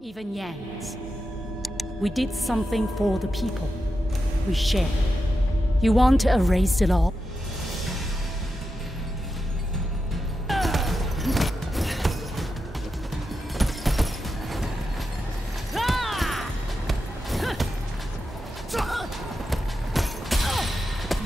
Even Yang's. We did something for the people. We share. You want to erase it all?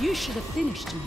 You should have finished me.